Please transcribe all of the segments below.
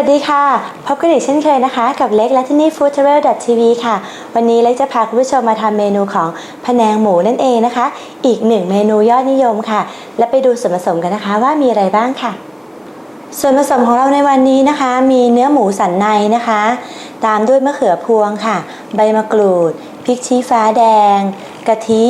วัสดีค่ะ พบกันอีกเช่นเคยนะคะ กับเล็กและที่นี่ food travel tv ค่ะ วันนี้เล็กจะพาคุณผู้ชมมาทำเมนูของพะแนงหมูนั่นเองนะคะ อีกหนึ่งเมนูยอดนิยมค่ะ และไปดูส่วนผสมกันนะคะว่ามีอะไรบ้างค่ะ ส่วนผสมของเราในวันนี้นะคะ มีเนื้อหมูสันในนะคะ ตามด้วยมะเขือพวงค่ะ ใบมะกรูดพริกชี้ฟ้าแดง กะทิ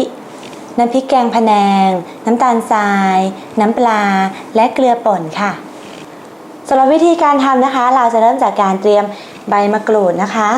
น้ำพริกแกงพะแนง น้ำตาลทราย น้ำปลา และเกลือป่นค่ะ สำหรับวิธีการทำนะคะ เราจะเริ่มจากการเตรียมใบมะกรูดนะคะ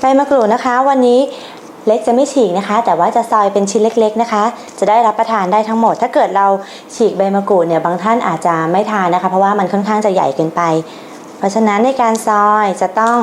ใบมะกรูดนะคะ วันนี้เล็กจะไม่ฉีกนะคะ แต่ว่าจะซอยเป็นชิ้นเล็ก ๆนะคะ จะได้รับประทานได้ทั้งหมด ถ้าเกิดเราฉีกใบมะกรูดเนี่ยบางท่านอาจจะไม่ทานนะคะ เพราะว่ามันค่อนข้างจะใหญ่เกินไป เพราะฉะนั้นในการซอยจะต้อง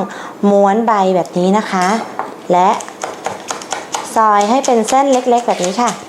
ม้วนใบแบบนี้นะคะ และซอยให้เป็นเส้นเล็ก ๆ แบบนี้ค่ะ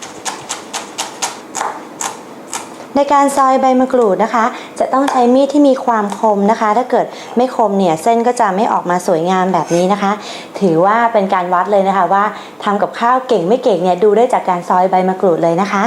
ในการซอยใบมะกรูดนะคะ จะต้องใช้มีดที่มีความคมนะคะ ถ้าเกิดไม่คมเนี่ยเส้นก็จะไม่ออกมาสวยงามแบบนี้นะคะ ถือว่าเป็นการวัดเลยนะคะว่าทำกับข้าวเก่งไม่เก่งเนี่ยดูได้จากการซอยใบมะกรูดเลยนะคะ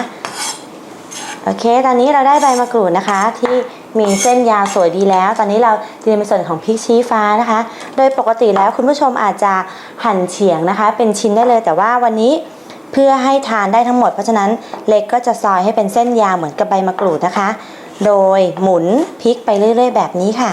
โอเค ตอนนี้เราได้ใบมะกรูดนะคะ ที่มีเส้นยาวสวยดีแล้ว ตอนนี้เราเตรียมในส่วนของพริกชี้ฟ้านะคะ โดยปกติแล้วคุณผู้ชมอาจจะหั่นเฉียงนะคะ เป็นชิ้นได้เลยแต่ว่าวันนี้ เพื่อให้ทานได้ทั้งหมด เพราะฉะนั้นเล็กก็จะซอยให้เป็นเส้นยาวเหมือนกับใบมะกรูดนะคะ โดยหมุนพลิกไปเรื่อย ๆ แบบนี้ค่ะ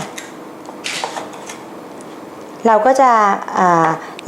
เราก็จะ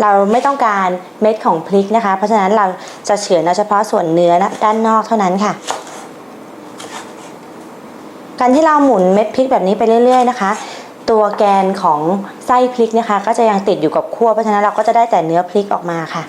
เราไม่ต้องการเม็ดของพริกนะคะ เพราะฉะนั้นเราจะเฉือนเอาเฉพาะส่วนเนื้อด้านนอกเท่านั้นค่ะ การที่เราหมุนเม็ดพริกแบบนี้ไปเรื่อย ๆ นะคะ ตัวแกนของไส้พริกนะคะ ก็จะยังติดอยู่กับขั้วเพราะฉะนั้นเราก็จะได้แต่เนื้อพริกออกมาค่ะ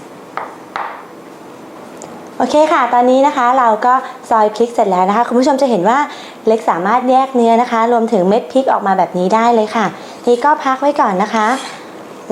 โอเคค่ะ ตอนนี้นะคะเราก็ซอยพริกเสร็จแล้วนะคะ คุณผู้ชมจะเห็นว่าเล็กสามารถแยกเนื้อนะคะ รวมถึงเม็ดพริกออกมาแบบนี้ได้เลยค่ะที่ก็พักไว้ก่อนนะคะ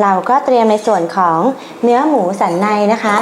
เราก็เตรียมในส่วนของเนื้อหมูสันในนะคะ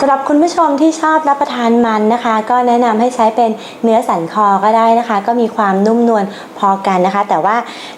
สำหรับคุณผู้ชมที่ชอบรับประทานมันนะคะ ก็แนะนำให้ใช้เป็นเนื้อสันคอก็ได้นะคะ ก็มีความนุ่มนวลพอกันนะคะ แต่ว่า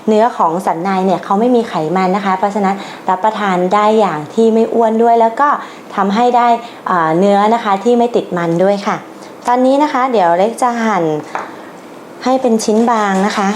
เนื้อของสันในเนี่ยเขาไม่มีไขมันนะคะ เพราะฉะนั้นรับประทานได้อย่างที่ไม่อ้วนด้วย แล้วก็ทำให้ได้อ่าเนื้อนะคะที่ไม่ติดมันด้วยค่ะ ตอนนี้นะคะ เดี๋ยวเล็กจะหั่นให้เป็นชิ้นบางนะคะ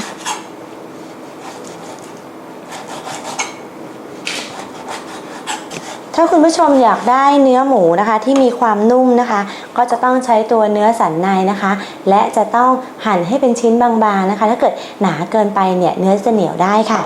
ถ้าคุณผู้ชมอยากได้เนื้อหมูนะคะที่มีความนุ่มนะคะ ก็จะต้องใช้ตัวเนื้อสันในนะคะ และจะต้องหั่นให้เป็นชิ้นบางๆนะคะ ถ้าเกิดหนาเกินไปเนี่ยเนื้อจะเหนียวได้ค่ะ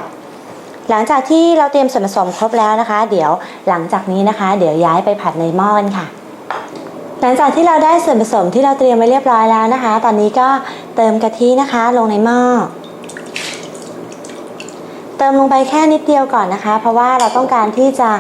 หลังจากที่เราเตรียมส่วนผสมครบแล้วนะคะ เดี๋ยวหลังจากนี้นะคะ เดี๋ยวย้ายไปผัดในหม้อกันค่ะหลังจากที่เราได้ส่วนผสมที่เราเตรียมไว้เรียบร้อยแล้วนะคะ ตอนนี้ก็เติมกะทินะคะลงในหม้อ เติมลงไปแค่นิดเดียวก่อนนะคะ เพราะว่าเราต้องการที่จะ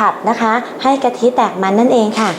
ผัดนะคะ ให้กะทิแตกมันนั่นเองค่ะ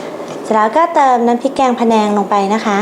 เสร็จแล้วก็เติมน้ำพริกแกงพะแนงลงไปนะคะ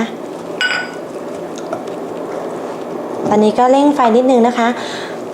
ตอนนี้ก็เร่งไฟนิดนึงนะคะ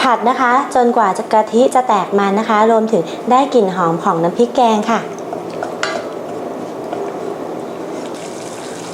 ผัดนะคะจนกว่าจะกะทิจะแตกมันนะคะ รวมถึงได้กลิ่นหอมของน้ำพริกแกงค่ะ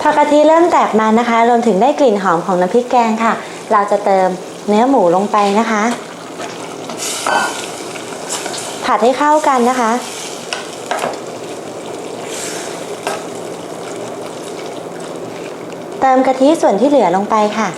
พอกะทิเริ่มแตกมันนะคะ รวมถึงได้กลิ่นหอมของน้ำพริกแกงค่ะ เราจะเติมเนื้อหมูลงไปนะคะ ผัดให้เข้ากันนะคะ เติมกะทิส่วนที่เหลือลงไปค่ะ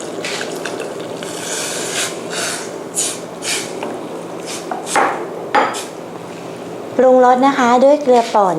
ปรุงรสนะคะด้วยเกลือป่น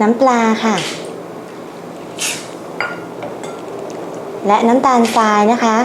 น้ำปลาค่ะ และน้ำตาลทรายนะคะ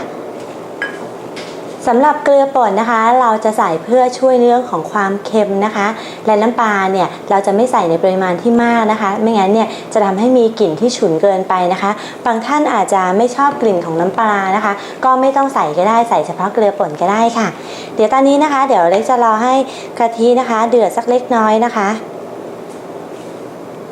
สำหรับเกลือป่นนะคะ เราจะใส่เพื่อช่วยเรื่องของความเค็มนะคะ และน้ำปลาเนี่ยเราจะไม่ใส่ในปริมาณที่มากนะคะ ไม่งั้นเนี่ยจะทำให้มีกลิ่นที่ฉุนเกินไปนะคะ บางท่านอาจจะไม่ชอบกลิ่นของน้ำปลานะคะ ก็ไม่ต้องใส่ก็ได้ใส่เฉพาะเกลือป่นก็ได้ค่ะ เดี๋ยวตอนนี้นะคะ เดี๋ยวเล็กจะรอให้กะทินะคะ เดือดสักเล็กน้อยนะคะ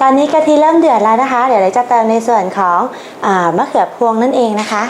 ตอนนี้กะทิเริ่มเดือดแล้วนะคะ เดี๋ยวเล็กจะเติมในส่วนของอมะเขือพวงนั่นเองนะคะ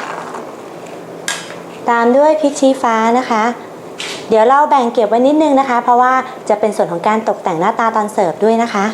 ตามด้วยพริกชี้ฟ้านะคะ เดี๋ยวเราแบ่งเก็บไว้นิดนึงนะคะ เพราะว่าจะเป็นส่วนของการตกแต่งหน้าตาตอนเสิร์ฟด้วยนะคะ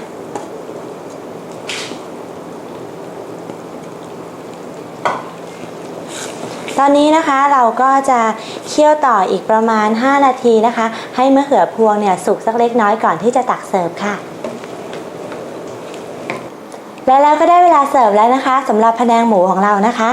ตอนนี้นะคะเราก็จะเคี่ยวต่ออีกประมาณ 5 นาทีนะคะ ให้มะเขือพวงเนี่ยสุกสักเล็กน้อยก่อนที่จะตักเสิร์ฟค่ะและแล้วก็ได้เวลาเสิร์ฟแล้วนะคะสำหรับพะแนงหมูของเรานะคะ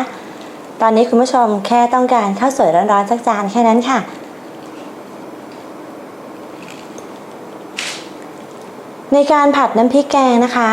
ตอนนี้คุณผู้ชมแค่ต้องการข้าวสวยร้อนๆสักจานแค่นั้นค่ะ ในการผัดน้ำพริกแกงนะคะ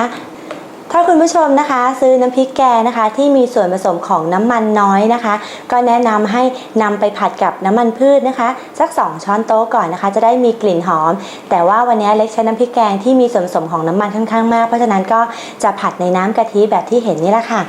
ถ้าคุณผู้ชมนะคะ ซื้อน้ำพริกแกงนะคะ ที่มีส่วนผสมของน้ำมันน้อยนะคะ ก็แนะนำให้นำไปผัดกับน้ำมันพืชนะคะ สัก 2 ช้อนโต๊ะก่อนนะคะ จะได้มีกลิ่นหอม แต่ว่าวันนี้เล็กใช้น้ำพริกแกงที่มีส่วนผสมของน้ำมันค่อนข้างมาก เพราะฉะนั้นก็จะผัดในน้ำกะทิแบบที่เห็นนี่แหละค่ะ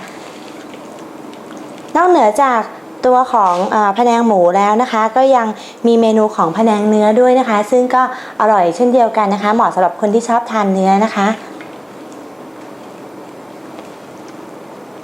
นอกเหนือจากตัวของเออพะแนงหมูแล้วนะคะ ก็ยังมีเมนูของพะแนงเนื้อด้วยนะคะ ซึ่งก็อร่อยเช่นเดียวกันนะคะ เหมาะสำหรับคนที่ชอบทานเนื้อนะคะ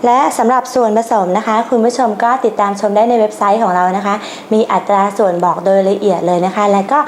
และสำหรับส่วนผสมนะคะ คุณผู้ชมก็ติดตามชมได้ในเว็บไซต์ของเรานะคะ มีอัตราส่วนบอกโดยละเอียดเลยนะคะ และก็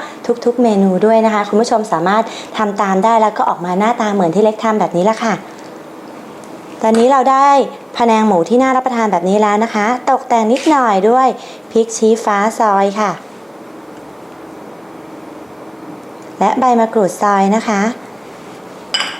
ทุกๆเมนูด้วยนะคะ คุณผู้ชมสามารถทำตามได้แล้วก็ออกมาหน้าตาเหมือนที่เล็กทำแบบนี้ละค่ะ ตอนนี้เราได้พะแนงหมูที่น่ารับประทานแบบนี้แล้วนะคะ ตกแต่งนิดหน่อยด้วยพริกชี้ฟ้าซอยค่ะ และใบมะกรูดซอยนะคะ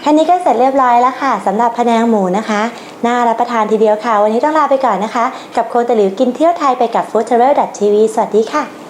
แค่นี้ก็เสร็จเรียบร้อยแล้วค่ะสำหรับพะแนงหมูนะคะ น่ารับประทานทีเดียวค่ะ วันนี้ต้องลาไปก่อนนะคะ กับโคตะหลิวกินเที่ยวไทยไปกับ f o o d t r a v e l TV สวัสดีค่ะ